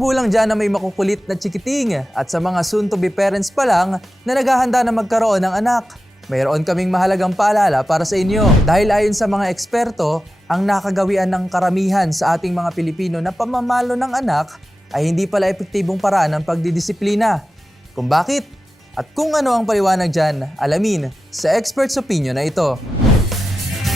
Magulang dyan na may makukulit na chikiting at sa mga soon-to-be parents pa lang na naghahanda na magkaroon ng anak, mayroon kaming mahalagang paalala para sa inyo. Dahil ayon sa mga eksperto, ang nakagawian ng karamihan sa ating mga Pilipino na pamamalo ng anak ay hindi pala epektibong paraan ng pagdidisiplina. Kung bakit? At kung ano ang paliwanag dyan, alamin sa expert's opinion na ito.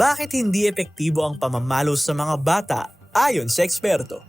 Bakit hindi epektibo ang pamamalo sa mga bata ayon sa eksperto?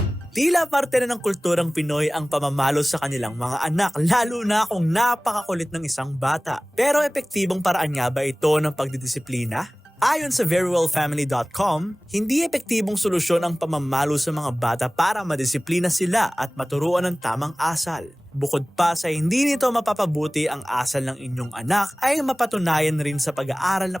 Tila parte na ng kulturang Pinoy ang pamamalo sa kanilang mga anak lalo na kung napakakulit ng isang bata. Pero epektibong paraan nga ba ito ng pagdidisiplina? Ayon sa verywellfamily.com, hindi epektibong solusyon ang pamamalo sa mga bata para madisiplina sila at maturuan ng tamang asal. Bukod pa sa hindi nito mapapabuti ang asal ng inyong anak ay mapatunayan rin sa pag-aaral na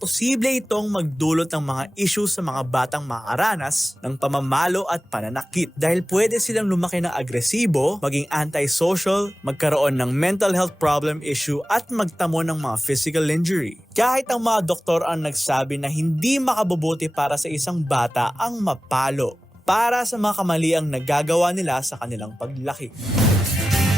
posible itong magdulot ng mga issues sa mga batang makaranas ng pamamalo at pananakit dahil pwede silang lumaki ng agresibo, maging antisocial, magkaroon ng mental health problem issue at magtamo ng mga physical injury. Kahit ang mga doktor ang nagsabi na hindi makabubuti para sa isang bata ang mapalo para sa mga kamaliang nagagawa nila sa kanilang paglaki.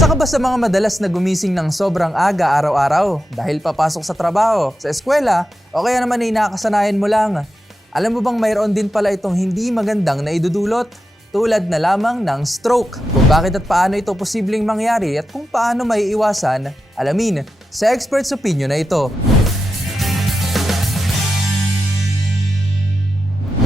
Isa ka ba sa mga madalas na gumising ng sobrang aga araw-araw dahil papasok sa trabaho, sa eskwela, o kaya naman ay nakasanayan mo lang? Alam mo bang mayroon din pala itong hindi magandang na idudulot? Tulad na lamang ng stroke. Kung bakit at paano ito posibleng mangyari at kung paano may iwasan, alamin sa expert's opinion na ito.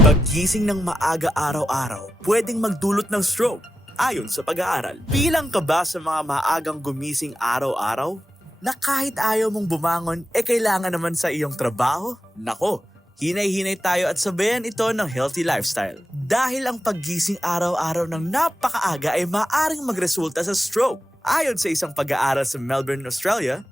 Paggising ng maaga araw-araw, pwedeng magdulot ng stroke ayon sa pag-aaral. Bilang ka ba sa mga maagang gumising araw-araw? Na kahit ayaw mong bumangon, eh kailangan naman sa iyong trabaho? Nako, hinay-hinay tayo at sabayan ito ng healthy lifestyle. Dahil ang paggising araw-araw ng napakaaga ay maaring magresulta sa stroke. Ayon sa isang pag-aaral sa Melbourne, Australia,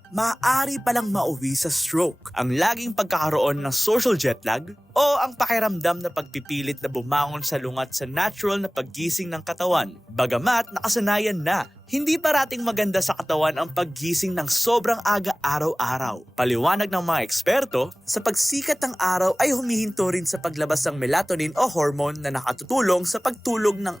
maaari palang mauwi sa stroke ang laging pagkakaroon ng social jet lag o ang pakiramdam na pagpipilit na bumangon sa lungat sa natural na paggising ng katawan. Bagamat nakasanayan na, hindi parating maganda sa katawan ang paggising ng sobrang aga araw-araw. Paliwanag ng mga eksperto, sa pagsikat ng araw ay humihinto rin sa paglabas ng melatonin o hormone na nakatutulong sa pagtulog ng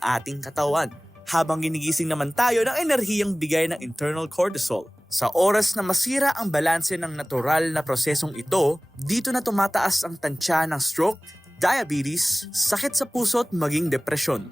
ating katawan habang ginigising naman tayo ng enerhiyang bigay ng internal cortisol. Sa oras na masira ang balanse ng natural na prosesong ito, dito na tumataas ang tansya ng stroke, diabetes, sakit sa puso at maging depresyon.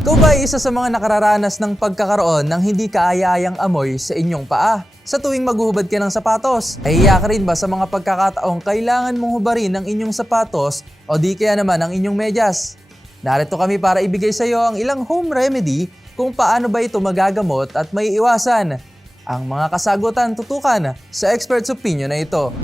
Ikaw ba isa sa mga nakararanas ng pagkakaroon ng hindi kaaya-ayang amoy sa inyong paa? Sa tuwing maghuhubad ka ng sapatos, ay ka rin ba sa mga pagkakataong kailangan mong hubarin ang inyong sapatos o di kaya naman ang inyong medyas? Narito kami para ibigay sa iyo ang ilang home remedy kung paano ba ito magagamot at may iwasan. Ang mga kasagutan tutukan sa expert's opinion na ito.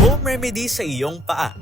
Home remedy sa iyong paa.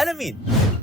Alamin,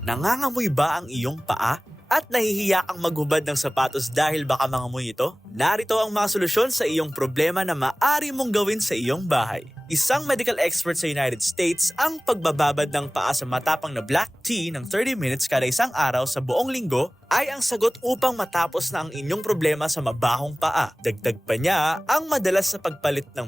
nangangamoy ba ang iyong paa? At nahihiya kang maghubad ng sapatos dahil baka mangamoy ito? Narito ang mga solusyon sa iyong problema na maaari mong gawin sa iyong bahay. Isang medical expert sa United States ang pagbababad ng paa sa matapang na black tea ng 30 minutes kada isang araw sa buong linggo ay ang sagot upang matapos na ang inyong problema sa mabahong paa. Dagdag pa niya ang madalas na pagpalit ng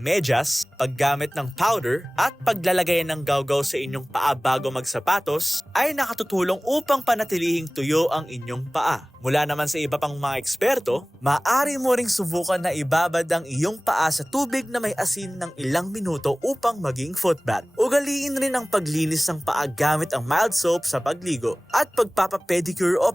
medyas, paggamit ng powder at paglalagay ng gawgaw sa inyong paa bago magsapatos ay nakatutulong upang panatilihing tuyo ang inyong paa. Mula naman sa iba pang mga eksperto, maaari mo ring subukan na ibabad ang iyong paa sa tubig na may asin ng ilang minuto upang maging foot bath. Ugaliin rin ang paglinis ng paa gamit ang mild soap sa pagligo at pagpapapedicure o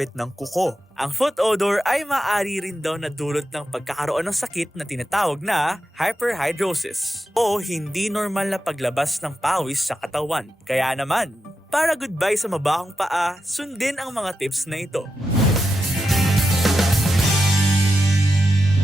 paggugupit ng kuko. Ang foot odor ay maaari rin daw na dulot ng pagkakaroon ng sakit na tinatawag na hyperhidrosis o hindi normal na paglabas ng pawis sa katawan. Kaya naman, para goodbye sa mabahong paa, sundin ang mga tips na ito.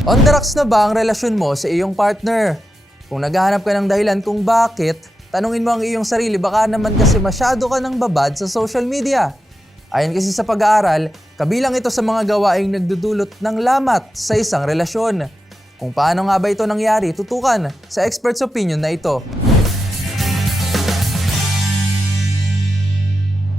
On the rocks na ba ang relasyon mo sa iyong partner? Kung naghahanap ka ng dahilan kung bakit, tanungin mo ang iyong sarili baka naman kasi masyado ka ng babad sa social media. Ayon kasi sa pag-aaral, kabilang ito sa mga gawaing nagdudulot ng lamat sa isang relasyon. Kung paano nga ba ito nangyari, tutukan sa expert's opinion na ito.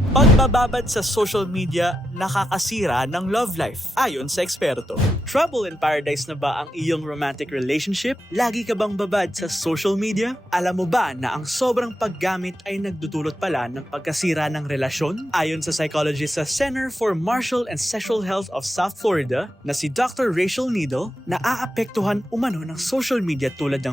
Pagbababad sa social media nakakasira ng love life, ayon sa eksperto. Trouble in paradise na ba ang iyong romantic relationship? Lagi ka bang babad sa social media? Alam mo ba na ang sobrang paggamit ay nagdudulot pala ng pagkasira ng relasyon? Ayon sa psychologist sa Center for Martial and Sexual Health of South Florida na si Dr. Rachel Needle, naaapektuhan umano ng social media tulad ng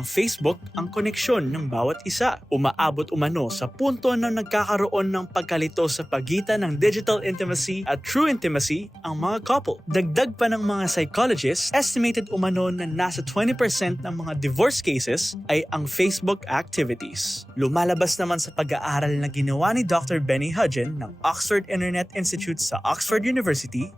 Facebook ang koneksyon ng bawat isa. Umaabot umano sa punto na nagkakaroon ng pagkalito sa pagitan ng digital intimacy at true intimacy ang mga couple. Dagdag pa ng mga psychologists, estimated umano na nasa 20% ng mga divorce cases ay ang Facebook activities. Lumalabas naman sa pag-aaral na ginawa ni Dr. Benny Hudgen ng Oxford Internet Institute sa Oxford University,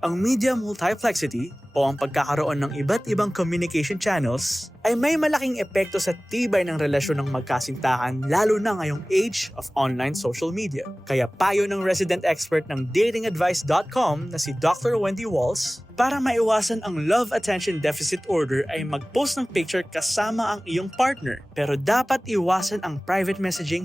ang media multiplexity o ang pagkakaroon ng iba't ibang communication channels ay may malaking epekto sa tibay ng relasyon ng magkasintahan lalo na ngayong age of online social media. Kaya payo ng resident expert ng datingadvice.com na si Dr. Wendy Walls, para maiwasan ang love attention deficit order ay mag-post ng picture kasama ang iyong partner pero dapat iwasan ang private messaging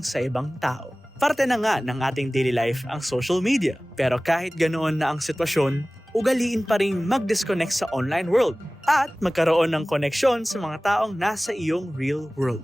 sa ibang tao. Parte na nga ng ating daily life ang social media. Pero kahit ganoon na ang sitwasyon, ugaliin pa rin mag-disconnect sa online world at magkaroon ng koneksyon sa mga taong nasa iyong real world.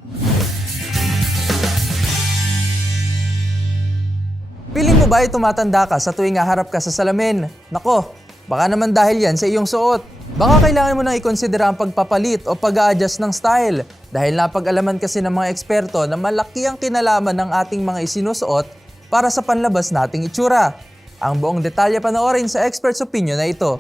Piling mo ba ay tumatanda ka sa tuwing haharap ka sa salamin? Nako, baka naman dahil yan sa iyong suot. Baka kailangan mo nang ikonsidera ang pagpapalit o pag-a-adjust ng style dahil napag-alaman kasi ng mga eksperto na malaki ang kinalaman ng ating mga isinusuot para sa panlabas nating itsura. Ang buong detalye panoorin sa expert's opinion na ito.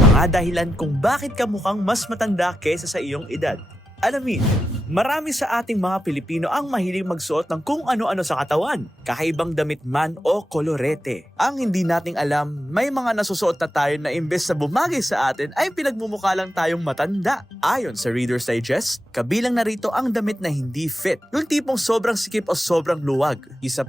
Mga dahilan kung bakit ka mukhang mas matanda kaysa sa iyong edad. Alamin, marami sa ating mga Pilipino ang mahilig magsuot ng kung ano-ano sa katawan, kakaibang damit man o kolorete. Ang hindi nating alam, may mga nasusuot na tayo na imbes na bumagay sa atin ay pinagmumukha lang tayong matanda. Ayon sa Reader's Digest, kabilang na rito ang damit na hindi fit, yung tipong sobrang sikip o sobrang luwag. Isa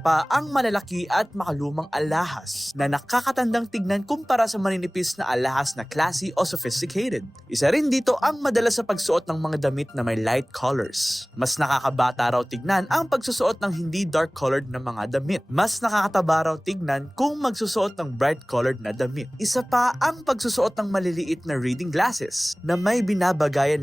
pa ang malalaki at makalumang alahas na nakakatandang tignan kumpara sa maninipis na alahas na classy o sophisticated. Isa rin dito ang madalas sa pagsuot ng mga damit na may light colors. Mas nakakabata raw tignan ang pagsusuot ng hindi dark colored na mga damit. Mas nakakataba raw tignan kung magsusuot ng bright colored na damit. Isa pa ang pagsusuot ng maliliit na reading glasses na may binabagayan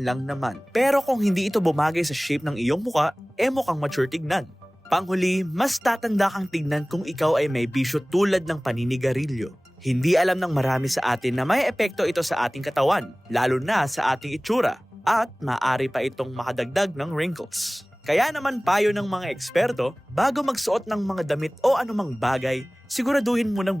lang naman. Pero kung hindi ito bumagay sa shape ng iyong muka, eh mukhang mature tignan. Panghuli, mas tatanda kang tignan kung ikaw ay may bisyo tulad ng paninigarilyo. Hindi alam ng marami sa atin na may epekto ito sa ating katawan, lalo na sa ating itsura, at maaari pa itong makadagdag ng wrinkles. Kaya naman payo ng mga eksperto, bago magsuot ng mga damit o anumang bagay, siguraduhin mo nang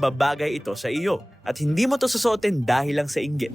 babagay ito sa iyo at hindi mo to susuotin dahil lang sa inggit.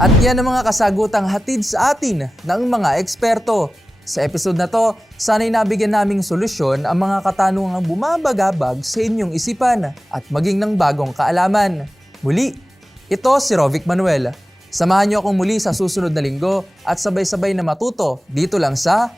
At yan ang mga kasagutang hatid sa atin ng mga eksperto. Sa episode na to, sana'y nabigyan naming solusyon ang mga katanungang bumabagabag sa inyong isipan at maging ng bagong kaalaman. Muli, ito si Rovic Manuel. Samahan niyo akong muli sa susunod na linggo at sabay-sabay na matuto dito lang sa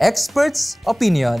Experts Opinion.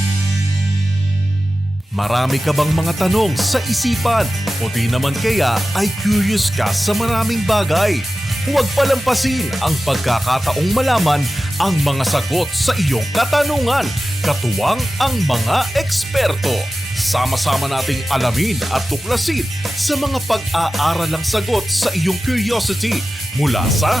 Marami ka bang mga tanong sa isipan o di naman kaya ay curious ka sa maraming bagay? Huwag palampasin ang pagkakataong malaman ang mga sagot sa iyong katanungan. Katuwang ang mga eksperto. Sama-sama nating alamin at tuklasin sa mga pag-aaralang sagot sa iyong curiosity mula sa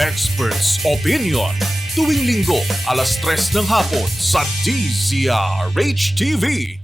Experts Opinion. tuwing linggo alas 3 ng hapon sa DZRH TV.